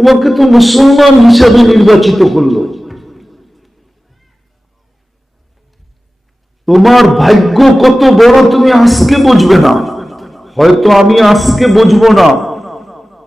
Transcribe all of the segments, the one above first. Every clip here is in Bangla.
তোমাকে তো মুসলমান হিসাবে নির্বাচিত করল। তোমার ভাগ্য কত বড় তুমি আজকে বুঝবে না। হয়তো আমি আজকে বুঝব না।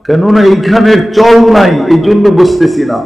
কেননা এইখানের চল নাই এই জন্য বুঝতেছি না।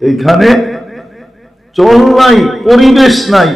এইখানে চল নাই, পরিবেশ নাই,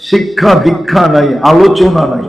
শিক্ষা দীক্ষা নাই, আলোচনা নাই।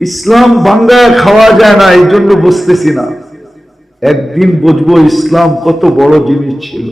ইসলাম বাংলায় খাওয়া যায় না এই জন্য বুঝতেছি না। একদিন বুঝব ইসলাম কত বড় জিনিস ছিল।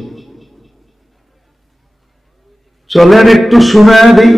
চলেন একটু শোনায় দিই,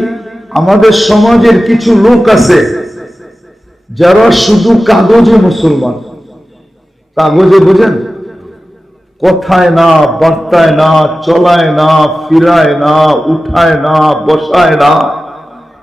আমাদের সমাজের কিছু লোক আছে যারা শুধু কাগজে মুসলমান। কাগজে বোঝেন? কথায় না, বার্তায় না, চলায় না, ফিরায় না, উঠায় না, বসায় না,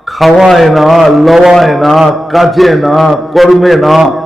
খাওয়ায় না, লওয়ায় না, কাজে না, কর্মে না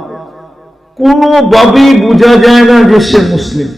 কোনোভাবেই বোঝা যায় না যে সে মুসলিম।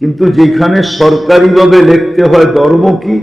কিন্তু যেখানে সরকারিভাবে লিখতে হয় ধর্ম কি,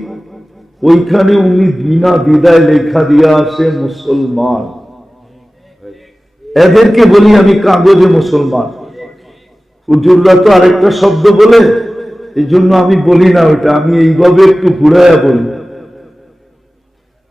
ওইখানে উনি বিনা দ্বিধায় লেখা দিয়ে আসে মুসলমান। এদেরকে বলি আমি কাগজে মুসলমান। হুজুররা তো আরেকটা শব্দ বলে এই জন্য আমি বলি না ওইটা, আমি এইভাবে একটু ঘুরাইয়া বলি।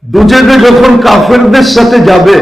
দুজেকে যখন কাফেরদের সাথে যাবে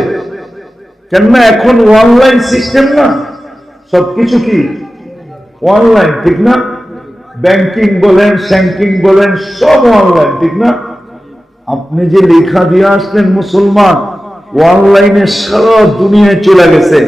কেননা এখন অনলাইন সিস্টেম না, সবকিছু কি? অনলাইন ঠিক না? ব্যাংকিং বলেন স্যাঙ্কিং বলেন, সব অনলাইন ঠিক না? আপনি যে লেখা দিয়ে আসলেন মুসলমান অনলাইনে সারা দুনিয়ায় চলে গেছে।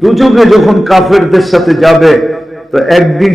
দুযোগে যখন কাফেরদের সাথে যাবে, তো একদিন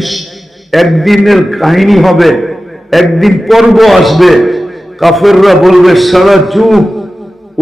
একদিনের কাহিনী হবে, একদিন পর্ব আসবে। কাফেররা বলবে, সারা যুগ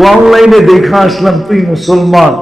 অনলাইনে দেখা আসলাম, তুই মুসলমান।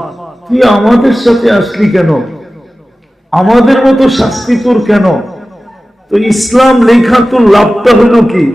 তুই আমাদের সাথে আসলি কেন? আমাদের মতো শাস্তি তোর কেন? তো ইসলাম লেখা তোর লাভটা হলো কি?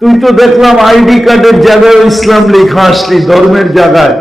তুই তো দেখলাম আইডি কার্ডের জায়গায় ইসলাম লেখা আসলি, ধর্মের জায়গায়।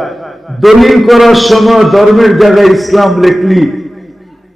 দলিল করার সময় ধর্মের জায়গায় ইসলাম লেখলি।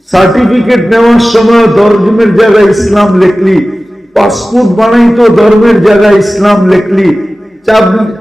সার্টিফিকেট নেওয়ার সময় ধর্মের জায়গায় ইসলাম লেখলি। পাসপোর্ট বানাইতো ধর্মের জায়গায় ইসলাম লেখলি।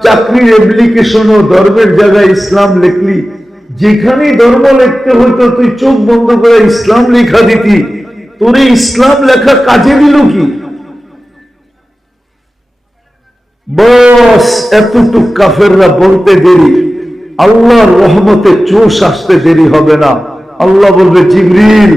চাকরির অ্যাপ্লিকেশনও ধর্মের জায়গায় ইসলাম লেখলি। যেখানেই ধর্ম লিখতে হইতো তুই চোখ বন্ধ করে ইসলাম লেখা দিতি। তোরে ইসলাম লেখা কাজে দিল কি? বস, এতটুক কাফেররা বলতে দেরি। আল্লাহর রহমতে চোষ আসতে দেরি হবে না। আল্লাহ বলবে, জিবরিল,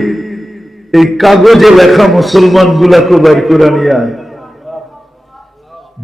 এই কাগজে লেখা মুসলমান গুলাকে বাইর করে নিয়ে আয়।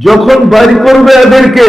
যখন বাইর করবে এদেরকে,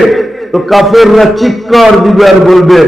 তো কাফেররা চিৎকার দিবে আর বলবে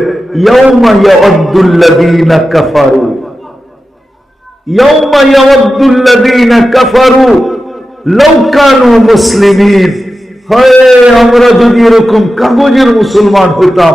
আমরা যদি এরকম কাগজের মুসলমান হইতাম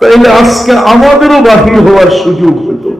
তাহলে আজকে আমাদেরও বাহির হওয়ার সুযোগ হতো।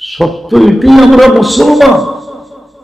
সত্য এটাই আমরা মুসলমান,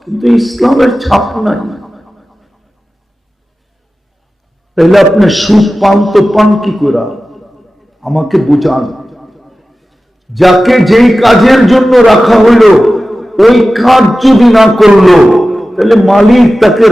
কিন্তু ইসলামের ছাপ নাই। তাহলে আপনি সুখ পান তো পান কি করে? আমাকে বুঝান। যাকে যেই কাজের জন্য রাখা হইল, ওই কাজ যদি না করল, তাহলে মালিক তাকে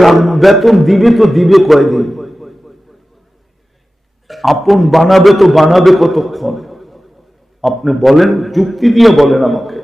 বেতন দিবে তো দিবে কয়দিন? আপন বানাবে তো বানাবে কতক্ষণ? আপনি বলেন, যুক্তি দিয়ে বলেন আমাকে।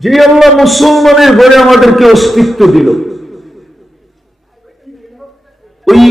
যে আল্লাহ মুসলমানের ঘরে আমাদেরকে অস্তিত্ব দিল। ওই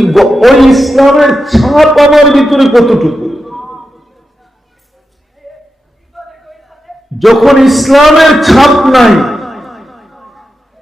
ওই ইসলামের ছাপ আমার ভিতরে কতটুকু? যখন ইসলামের ছাপ নাই,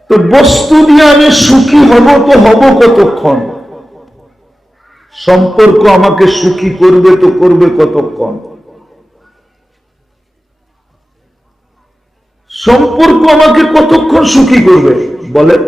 তো বস্তু দিয়ে আমি সুখী হব তো হব কতক্ষণ? সম্পর্ক আমাকে সুখী করবে তো করবে কতক্ষণ? সম্পর্ক আমাকে কতক্ষণ সুখী করবে? বলেন।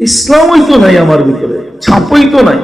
ইসলামই তো নাই আমার ভিতরে, ছাপই তো নাই।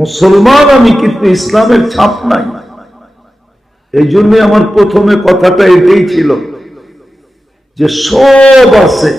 মুসলমান আমি, কিন্তু ইসলামের ছাপ নাই। এই জন্য আমার প্রথমে কথাটা এটাই ছিল যে সব আছে,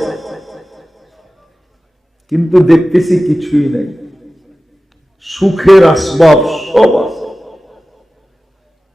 কিন্তু দেখতেছি কিছুই নাই। সুখের আসবাব সব আছে,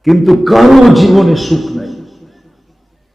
কিন্তু কারও জীবনে সুখ নাই।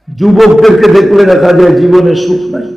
যুবকদেরকে দেখলে দেখা যায় জীবনে সুখ নাই।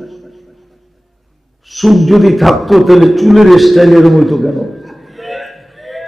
সুখ যদি থাকতো, তাহলে চুলের স্টাইল এরম হইতো কেন?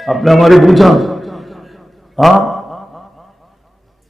আপনি আমারে বুঝান। হ্যাঁ?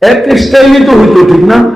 এক স্টাইলই তো হইতো, ঠিক না?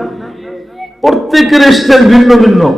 প্রত্যেকের স্টাইল ভিন্ন ভিন্ন।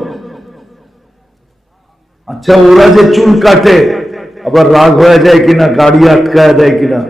আচ্ছা ওরা যে চুল কাটে, আবার রাগ হয়ে যায় কিনা, গাড়ি আটকায় দেয় কিনা?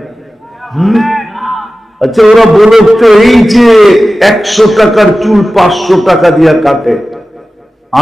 হম? আচ্ছা ওরা বলো তো, এই যে একশো টাকার চুল পাঁচশো টাকা দিয়া কাটে।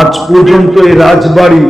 আজ পর্যন্ত এই রাজবাড়ি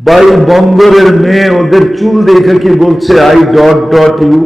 বা এই বন্দরের মেয়ে ওদের চুল দেখে কি বলছে, আই ডট ডট ইউ?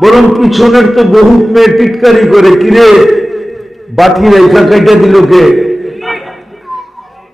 বরং পিছনের তো বহু মেয়ে টিটকারি করে, কিরে, বাটি রেখা কেটে দিল কে?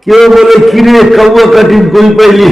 কেউ বলে, কিরে, কাউয়া কাটি কই পাইলি?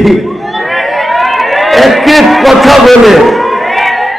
এক এক কথা বলে।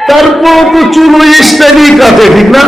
তারপর তো চুল ওই স্টাইলই কাটে, ঠিক না?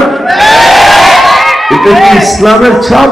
এটা কি ইসলামের ছাপ?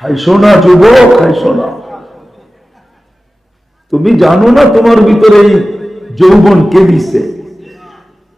হাই সোনা, যুবক হাই সোনা। তুমি জানো না তোমার ভিতরে এই যৌবন কে দিছে?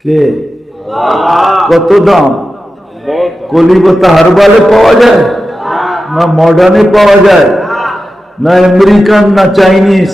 কে? কত দাম? কলিকতা হারবালে পাওয়া যায়? না মডার্নে পাওয়া যায়? না আমেরিকান, না চাইনিজ?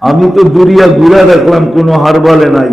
আমি তো দুরিয়া ঘুরা দেখলাম, কোনো হারবালে নাই।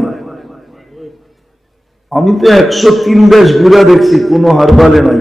আমি তো একশো তিন দেশ ঘুরা দেখছি, কোনো হারবালে নাই।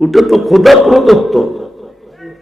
ওটা তো খোদা প্রদত্ত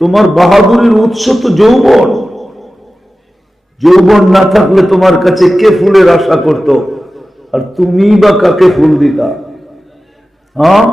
তোমার বাহাদুরির উৎস তো যৌবন। যৌবন না থাকলে তোমার কাছে কে ফুলের আশা করত? আর তুমি বা কাকে ফুল দিতা? হ্যাঁ?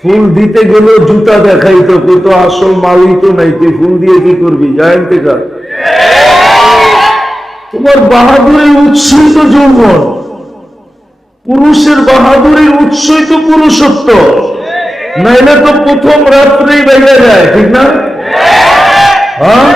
ফুল দিতে গেলেও জুতা দেখাইতো কিন্তু আসল মালই তো নাই, তুই ফুল দিয়ে কি করবি? জায়েন থেকে তোমার বাহাদুরের উৎসই তো যৌবন। পুরুষের বাহাদুরের উৎসই তো পুরুষত্ব। নাইলে তো প্রথম রাত্রেই বেড়ে যায়, ঠিক না? হ্যাঁ?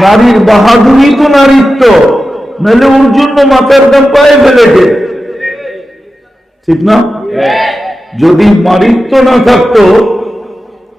নারীর বাহাদুরি তো নারীত্ব নাহলে ওর জন্য মাথার দাম পায়ে ফেলেছে ঠিক না? যদি মারিত্ব না থাকতো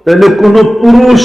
তাহলে কোন পুরুষ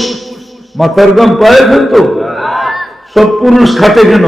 মাথার দাম পায়ে ফেলতো? সব পুরুষ খাটে কেন?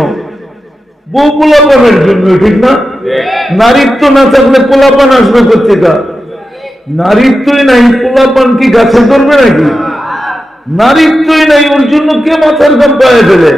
বউ পোলাপানের জন্য, ঠিক না? নারীত্ব না থাকলে পোলাপান আসবে কোথেকা নারীত্বই নাই, পোলাপান কি গাছে ধরবে নাকি? নারীত্বই নাই, ওর জন্য কে মাথার দাম পায়ে ফেলে?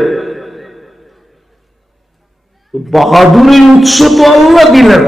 বাহাদুরের উৎস তো আল্লাহ দিলেন।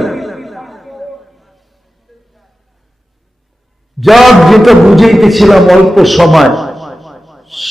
যার যেটা বুঝাইতেছিলাম অল্প সময়,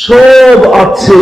সব আছে,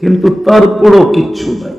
কিন্তু তারপরও কিচ্ছু নাই।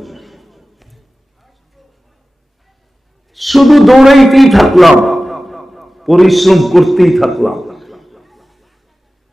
শুধু দৌড়াইতেই থাকলাম। পরিশ্রম করতেই থাকলাম।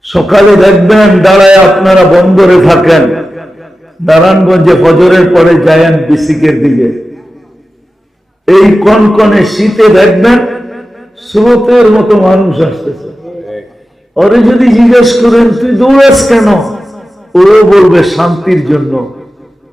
সকালে দেখবেন দাঁড়ায় আপনারা বন্দরে থাকেন। নারায়ণগঞ্জে ফজরের পরে যায়েন বিসিকের দিকে। এই কনকনে শীতে দেখবেন স্রোতের মতো মানুষ আসতেছে। ওরে যদি জিজ্ঞেস করেন, তুই দৌড়াস কেন? ও বলবে, শান্তির জন্য।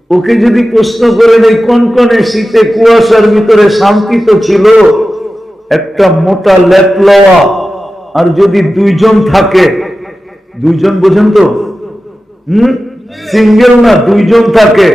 ওকে যদি প্রশ্ন করেন, এই কনকনে শীতে কুয়াশার ভিতরে শান্তি তো ছিল? একটা মোটা লেপ লওয়া। আর যদি দুইজন থাকে দুইজন বোঝেন তো? হম? সিঙ্গেল না দুইজন থাকে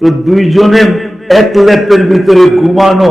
তো দুইজনে এক ল্যাপের ভিতরে ঘুমানো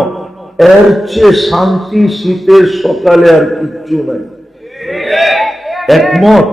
এর চেয়ে শান্তি শীতের সকালে আর কিচ্ছু নাই। একমত?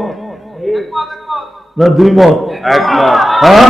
না দুই মত হ্যাঁ?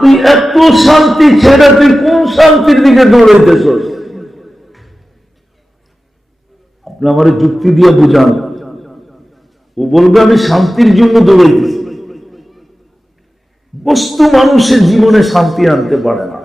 তুই এত শান্তি ছেড়ে তুই কোন শান্তির দিকে দৌড়াইতেছ আপনি আমার যুক্তি দিয়ে বুঝান। ও বলবে, আমি শান্তির জন্য দৌড়াইতেছি। বস্তু মানুষের জীবনে শান্তি আনতে পারে না।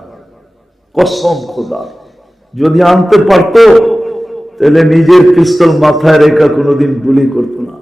কসম খোদা। যদি আনতে পারতো, তাহলে নিজের পিস্তল মাথায় রেখা কোনোদিন গুলি করতো না।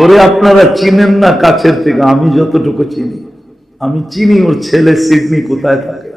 ওরে, আপনারা চিনেন না কাছের থেকে, আমি যতটুকু চিনি। আমি চিনি ওর ছেলে সিডনি কোথায় থাকে।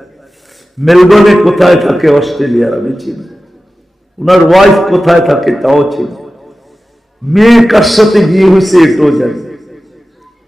মেলবোর্নে কোথায় থাকে, অস্ট্রেলিয়ার, আমি চিনি। ওনার ওয়াইফ কোথায় থাকে তাও চিনি। মেয়ে কার সাথে বিয়ে হয়েছে এটাও জানি।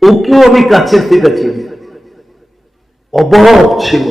ওকেও আমি কাছের থেকে চিনি। অভাব ছিল।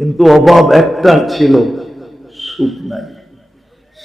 কিন্তু অভাব একটা ছিল, সুখ নাই,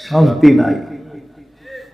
শান্তি নাই।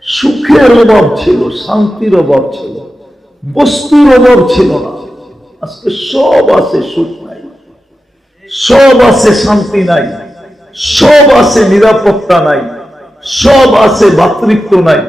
সুখের অভাব ছিল, শান্তির অভাব ছিল, বস্তুর অভাব ছিল না। আজকে সব আছে সুখ নাই, সব আছে শান্তি নাই। সব আছে নিরাপত্তা নাই, সব আছে ভাতৃত্ব নাই,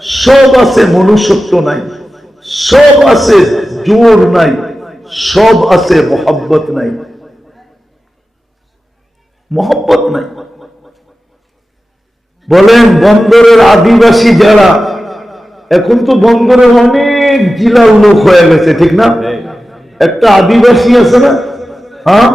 সব আছে মনুষ্যত্ব নাই, সব আছে জোর নাই, সব আছে মোহাব্বত নাই। মোহব্বত নাই। বলেন, বন্দরের আদিবাসী যারা, এখন তো বন্দরে অনেক জেলার লোক হয়ে গেছে, ঠিক না? একটা আদিবাসী আছে না? হ্যাঁ?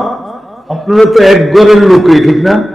আপনারা তো এক ঘরের লোকই, ঠিক না?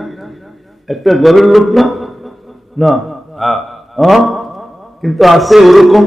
একটা ঘরের লোক না? না। হ্যাঁ। হ্যাঁ? কিন্তু আছে ওরকম?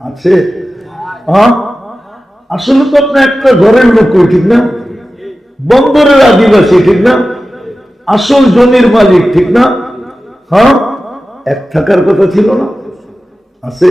আছে? হ্যাঁ? আসলে তো আপনার একটা ঘরের লোক ঠিক না? বন্দরের আদিবাসী ঠিক না? আসল জমির মালিক ঠিক না? হ্যাঁ? এক থাকার কথা ছিল না? আছে?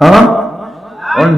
হ্যাঁ?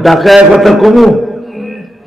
ডাকায় কথা কমু?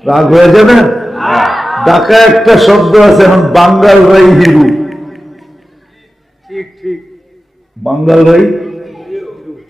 রাগ হয়ে যাবে? ডাকা একটা শব্দ আছে এখন বাঙ্গাল রাই হিরু। ঠিক ঠিক। বাঙ্গাল রাই?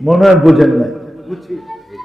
মনে হয় বোঝেন না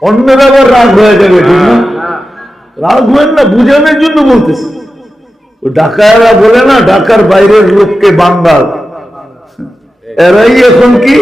অন্যরা আবার রাগ হয়ে যাবে ঠিক না? রাগ হবেন না বুঝানোর জন্য বলতেছি। ডাকায়রা বলে না ঢাকার বাইরের লোককে বাঙ্গাল। এরাই এখন কি?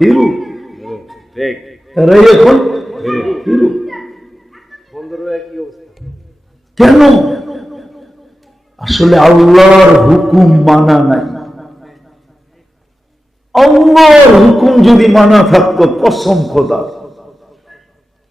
হিরু। এরাই এখন হিরু। কেন? আসলে আল্লাহর হুকুম মানা নাই। আল্লাহর হুকুম যদি মানা থাকতো, কসম খোদা।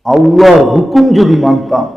আল্লাহর হুকুম যদি মানতাম,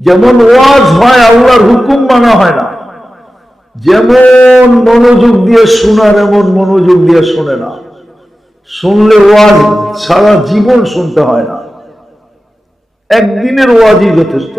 যেমন ওয়াজ হয়, আল্লাহর হুকুম মানা হয় না। যেমন মনোযোগ দিয়ে শোনার, এমন মনোযোগ দিয়ে শোনে না। শুনলে ওয়াজ সারা জীবন শুনতে হয় না। একদিনের ওয়াজই যথেষ্ট।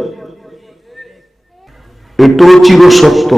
এটাও চির সত্য।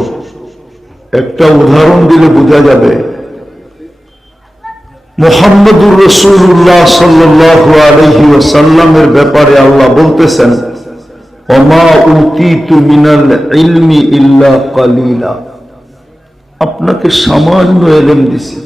একটা উদাহরণ দিলে বোঝা যাবে। মোহাম্মদুর রসুল্লাহ সাল্লাহ আলহি ওসাল্লামের ব্যাপারে আল্লাহ বলতেছেন আপনাকে সামান্য এলেম দিছি।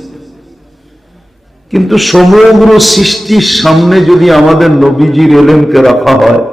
কিন্তু সমগ্র সৃষ্টির সামনে যদি আমাদের নবীজির এলেমকে রাখা হয়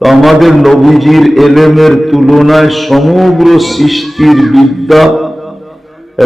আমাদের নবীজির এলেমের তুলনায় সমগ্র সৃষ্টির বিদ্যা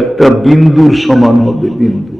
একটা বিন্দুর সমান হবে, বিন্দু।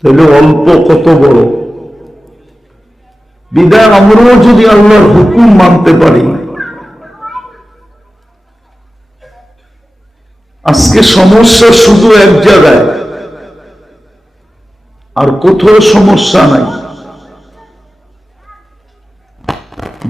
তাহলে অল্প কত বড়? বিদায় আমরাও যদি আল্লাহর হুকুম মানতে পারি, আজকে সমস্যা শুধু এক জায়গায়, আর কোথাও সমস্যা নাই।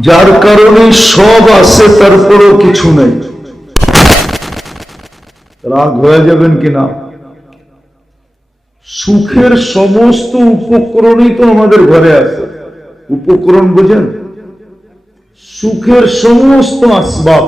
যার কারণে সব আছে তারপরেও কিছু নেই। রাগ হয়ে যাবেন কিনা সুখের সমস্ত উপকরণই তো আমাদের ঘরে আছে। উপকরণ বোঝেন? সুখের সমস্ত আসবাব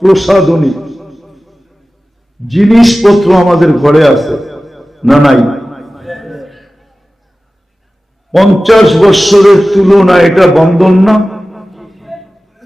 প্রসাদনী জিনিসপত্র আমাদের ঘরে আছে, না নাই? পঞ্চাশ বৎসরের তুলনা এটা বন্দর না?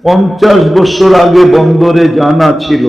পঞ্চাশ বছর আগে বন্দরে জানা ছিল,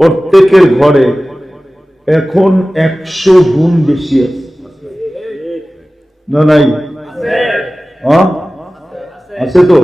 প্রত্যেকের ঘরে এখন একশো গুণ বেশি আছে। না হ্যাঁ? আছে তো?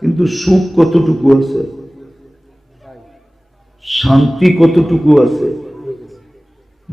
কিন্তু সুখ কতটুকু আছে? শান্তি কতটুকু আছে?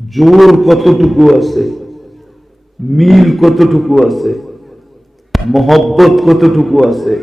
জোর কতটুকু আছে? মিল কতটুকু আছে? মহব্বত কতটুকু আছে?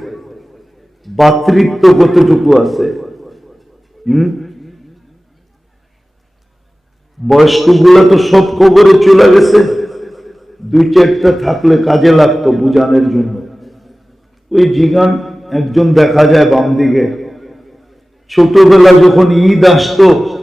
বাতৃত্ব কতটুকু আছে? হম? বয়স্কগুলা তো সব কবরে চলে গেছে। দুই চারটা থাকলে কাজে লাগতো বুঝানোর জন্য। ওই জিগান একজন দেখা যায় বাম দিকে। ছোটবেলা যখন ঈদ আসতো,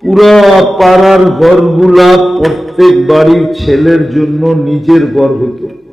পুরা পাড়ার ঘরগুলা প্রত্যেক বাড়ির ছেলের জন্য নিজের ঘর হতো।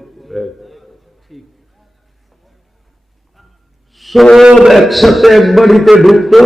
সব একসাথে এক বাড়িতে ঢুকতো।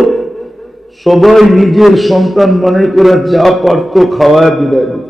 সবাই নিজের সন্তান মনে করে যা পারত খাওয়ায়, বিদায় দিত।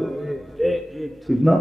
ঠিক না?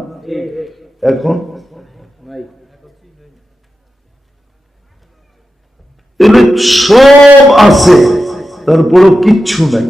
এখন? সব আছে, তারপরও কিচ্ছু নাই।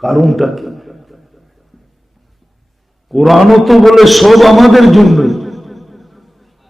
কারণটা কি? কোরআনও তো বলে সব আমাদের জন্যই।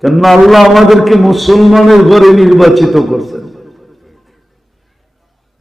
কেননা আল্লাহ আমাদেরকে মুসলমানের ঘরে নির্বাচিত করছেন?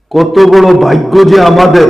কত বড় ভাগ্য যে আমাদের।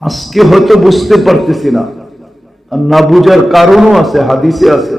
আজকে হয়তো বুঝতে পারতেছি না। আর না বুঝার কারণও আছে, হাদিসে আছে।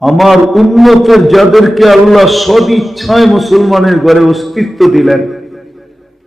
আমার উন্মতের যাদেরকে আল্লাহ সদিচ্ছায় মুসলমানের ঘরে অস্তিত্ব দিলেন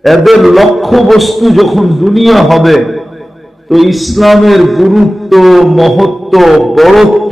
এদের লক্ষ্য বস্তু যখন দুনিয়া হবে, তো ইসলামের গুরুত্ব, মহত্ব, বড়ত্ব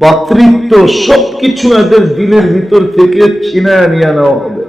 বাতৃত্ব সবকিছু এদের দিলের ভিতর থেকে ছিনায় নিয়ে নেওয়া হবে।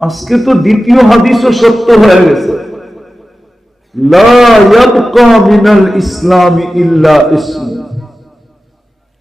আজকে তো দ্বিতীয় হাদিসও সত্য হয়ে গেছে। ইল্লা ইসম।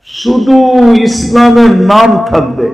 শুধু ইসলামের নাম থাকবে।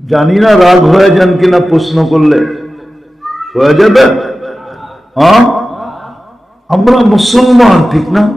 জানি না রাগ হয়ে যান কিনা প্রশ্ন করলে। হয়ে যাবে? হ্যাঁ? আমরা মুসলমান, ঠিক না?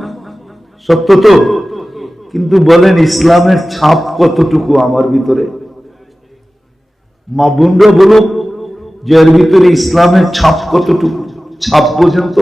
সত্য তো? কিন্তু বলেন, ইসলামের ছাপ কতটুকু আমার ভিতরে? মা বোনরা বলুক যে এর ভিতরে ইসলামের ছাপ কতটুকু? ছাপ পর্যন্ত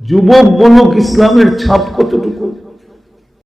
যুবক বলুক ইসলামের ছাপ কতটুকু?